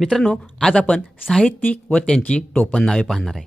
मित्रांनो आज आपण साहित्यिक व त्यांची टोपण नावे पाहणार आहे.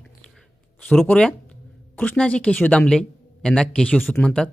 सुरू करूया कृष्णाजी केशव दामले यांना केशवसूत म्हणतात.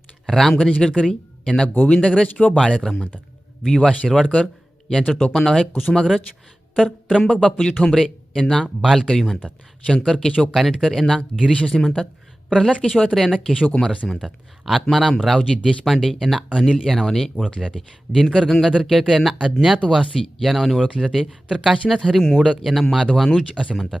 राम गणेश गडकरी यांना गोविंदग्रज किंवा बाळकराम म्हणतात. वि वा शिरवाडकर यांचं टोपण नाव आहे कुसुमाग्रज तर त्र्यंबक बापूजी ठोंबरे यांना बालकवी म्हणतात. शंकर केशव कानेटकर यांना गिरीश असे म्हणतात. प्रल्हाद केशव यांना केशवकुमार असे म्हणतात. आत्माराम रावजी देशपांडे यांना अनिल या नावाने ओळखले जाते. दिनकर गंगाधर केळकर यांना अज्ञातवासी या नावाने ओळखले जाते. तर काशीनाथ हरी मोडक यांना माधवानुज असे म्हणतात.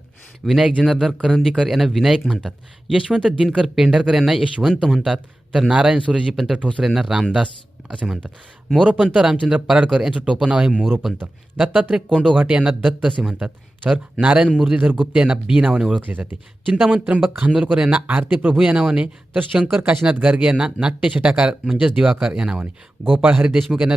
विनायक जनार्दन करंदीकर यांना विनायक म्हणतात. यशवंत दिनकर पेंढारकर यांना यशवंत म्हणतात. तर नारायण सूर्यजीपंत ठोसरे यांना रामदास असे म्हणतात. मोरोपंत रामचंद्र पराडकर यांचं टोपण नाव आहे मोरोपंत. दत्तात्रय कोंडोघाटे यांना दत्त असे म्हणतात. तर नारायण मुरलीधर गुप्ते यांना बी नावाने ओळखले जाते. चिंतामण त्र्यंबक खानोलकर यांना आरती प्रभू या नावाने. तर शंकर काशीनाथ गार्गे यांना नाट्यछटाकार म्हणजेच दिवाकर या नावाने. गोपाळ हरी देशमुख यांना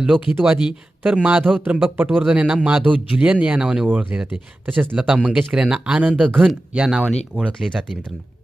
लोकहितवादी. तर माधव त्र्यंबक पटवर्धन यांना माधव जुलियन या नावाने ओळखले जाते. तसेच लता मंगेशकर यांना आनंद घन या नावाने ओळखले जाते मित्रांनो.